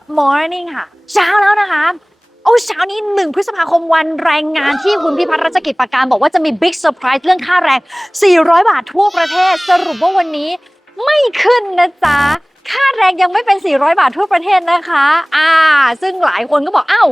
Good morning ค่ะ เช้าแล้วนะคะ โอ้เช้านี้ 1 พฤษภาคมวันแรงงานที่คุณพิพัฒน์รัชกิจประการบอกว่าจะมีบิ๊กเซอร์ไพรส์เรื่องค่าแรง 400 บาททั่วประเทศ สรุปว่าวันนี้ไม่ขึ้นนะจ๊ะ ค่าแรงยังไม่เป็น 400 บาททั่วประเทศนะคะ อ่า ซึ่งหลายคนก็บอก อ้าว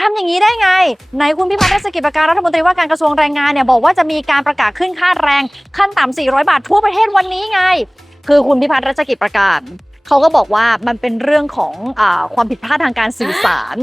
ทำอย่างนี้ได้ไงไหนคุณพิพัฒน์รัชกิจประการรัฐมนตรีว่าการกระทรวงแรงงานเนี่ยบอกว่าจะมีการประกาศขึ้นค่าแรงขั้นต่ำ400 บาททั่วประเทศวันนี้ไง คือคุณพิพัฒน์รัชกิจประการ เขาก็บอกว่ามันเป็นเรื่องของอความผิดพลาดทางการสื่อสาร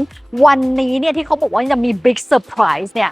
วันนี้เนี่ยที่เขาบอกว่าจะมีบิ๊กเซอร์ไพรส์เนี่ย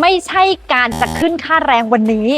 ไม่ใช่การจะขึ้นค่าแรงวันนี้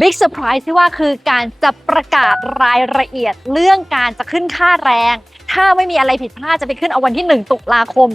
บิ๊กเซอร์ไพรส์ที่ว่าคือการจะประกาศรายละเอียดเรื่องการจะขึ้นค่าแรง ถ้าไม่มีอะไรผิดพลาดจะไปขึ้นเอาวันที่ 1 ตุลาคม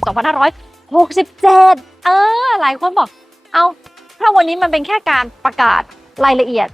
2567 เออ หลายคนบอก เอาถ้าวันนี้มันเป็นแค่การประกาศรายละเอียด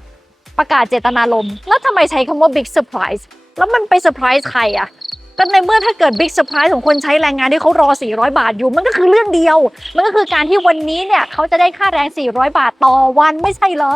ประกาศเจตนารมณ์แล้วทำไมใช้คำว่า Big Surprise แล้วมันไปเซอร์ไพรส์ใครอะก็ในเมื่อถ้าเกิด Big Surprise ของคนใช้แรงงานที่เขารอ 400 บาทอยู่ มันก็คือเรื่องเดียว มันก็คือการที่วันนี้เนี่ยเขาจะได้ค่าแรง 400 บาทต่อวันไม่ใช่เหรอ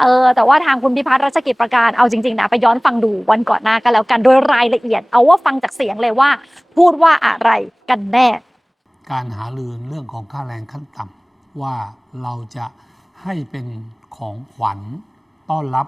เออ แต่ว่าทางคุณพิพัฒน์รัชกิจประการ เอาจริงๆนะไปย้อนฟังดูวันก่อนหน้ากันแล้วกันโดยรายละเอียด เอาว่าฟังจากเสียงเลยว่า พูดว่าอะไรกันแน่ การหารือเรื่องของค่าแรงขั้นต่ำว่าเราจะให้เป็นของขวัญต้อนรับ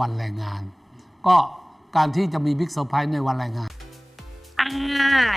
วันแรงงาน ก็ การที่จะมีบิ๊กเซอร์ไพรส์ในวันแรงงาน อ่า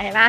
เห็นไหม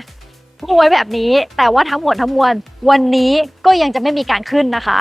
พูดไว้แบบนี้ แต่ว่าทั้งหมดทั้งมวลวันนี้ก็ยังจะไม่มีการขึ้นนะคะ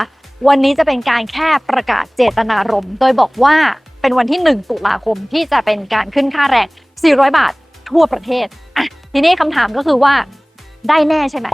วันนี้จะเป็นการแค่ประกาศเจตนารมณ์ โดยบอกว่าเป็นวันที่ 1 ตุลาคมที่จะเป็นการขึ้นค่าแรง 400 บาททั่วประเทศอะทีนี้คำถามก็คือว่าได้แน่ใช่ไหม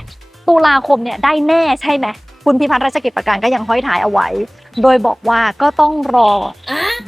ตุลาคมเนี่ยได้แน่ใช่ไหมคุณพิพัฒน์รัชกิจประการก็ยังห้อยถ่ายเอาไว้ โดยบอกว่าก็ต้องรอ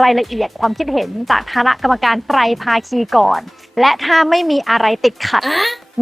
รายละเอียดความคิดเห็นจากคณะกรรมการไตรภาคีก่อน และถ้าไม่มีอะไรติดขัด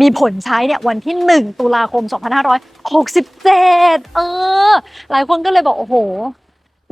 มีผลใช้เนี่ยวันที่ 1 ตุลาคม 2567 เออ หลายคนก็เลยบอก โอ้โห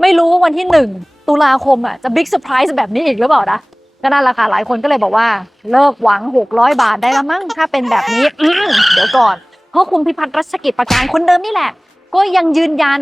ไม่รู้ว่าวันที่ 1 ตุลาคมอะจะบิ๊กเซอร์ไพรส์แบบนี้อีกหรือเปล่านะก็นั่นแหละค่ะหลายคนก็เลยบอกว่า เลิกหวัง 600 บาทได้แล้วมั้งถ้าเป็นแบบนี้อืมเดี๋ยวก่อน เพราะคุณพิพัฒน์รัชกิจประการคนเดิมนี่แหละ ก็ยังยืนยัน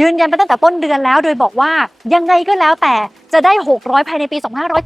ยืนยันไปตั้งแต่ต้นเดือนแล้ว โดยบอกว่ายังไงก็แล้วแต่จะได้ 600 ภายในปี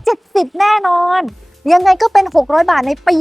2570 แน่นอน ยังไงก็เป็น 600 บาทในปี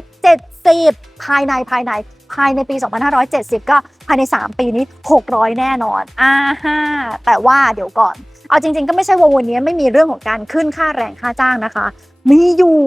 2570 ภายในภายในภายในปี 2570 ก็ภายใน 3 ปีนี้ 600 แน่นอนอ่าฮะแต่ว่าเดี๋ยวก่อน เอาจริง ๆ ก็ไม่ใช่ว่าวันนี้ไม่มีเรื่องของการขึ้นค่าแรงค่าจ้างนะคะ มีอยู่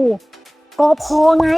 ก็พอไง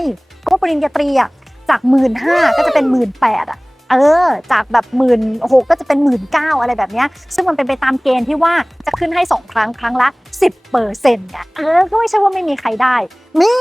ก็ปริญญาตรีอะจากหมื่นห้าก็จะเป็นหมื่นแปดอะ เออ จากแบบหมื่นหกก็จะเป็นหมื่นเก้าอะไรแบบเนี้ยซึ่งมันเป็นไปตามเกณฑ์ที่ว่าจะขึ้นให้ 2 ครั้งครั้งละ 10เปอร์เซ็นต์่ยเออ ก็ไม่ใช่ว่าไม่มีใครได้ มี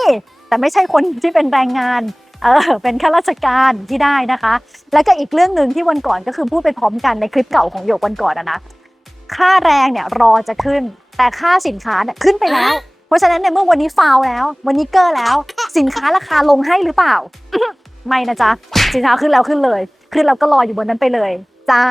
แต่ไม่ใช่คนที่เป็นแรงงานเออเป็นข้าราชการที่ได้นะคะ แล้วก็อีกเรื่องหนึ่งที่วันก่อนก็คือพูดไปพร้อมกันในคลิปเก่าของหยกวันก่อนอะนะค่าแรงเนี่ยรอจะขึ้น แต่ค่าสินค้าเนี่ยขึ้นไปแล้ว เพราะฉะนั้นในเมื่อวันนี้ฟาวแล้ว วันนี้เกอร์แล้ว สินค้าราคาลงให้หรือเปล่า ไม่นะจ๊ะ สินค้าขึ้นแล้วขึ้นเลย ขึ้นแล้วก็รออยู่บนนั้นไปเลยจ้า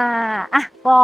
อะก็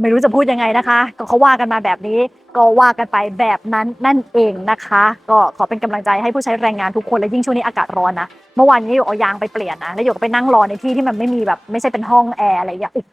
ไม่รู้จะพูดยังไงนะคะ ก็เขาว่ากันมาแบบนี้ ก็ว่ากันไปแบบนั้นนั่นเองนะคะ ก็ขอเป็นกำลังใจให้ผู้ใช้แรงงานทุกคนและยิ่งช่วงนี้อากาศร้อนนะเมื่อวานนี้อยู่เอายางไปเปลี่ยนนะแล้วอยู่ก็ไปนั่งรอในที่ที่มันไม่มีแบบไม่ใช่เป็นห้องแอร์อะไรอย่างเงี้ยโอ้โ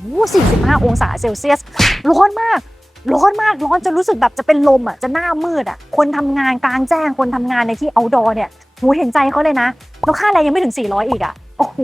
ห45องศาเซลเซียสร้อนมากร้อนมากร้อนจนรู้สึกแบบจะเป็นลมอะจะหน้ามืดอะคนทำงานกลางแจ้งคนทำงานในที่ outdoor เนี่ยหูเห็นใจเขาเลยนะแล้วค่าแรงยังไม่ถึง 400 อีกอะโอ้โห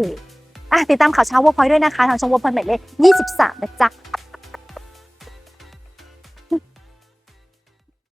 อะติดตามข่าวเช้าวัวพอยด้วยนะคะ ทางช่องวัวพอยหมายเลข23นะจ๊ะ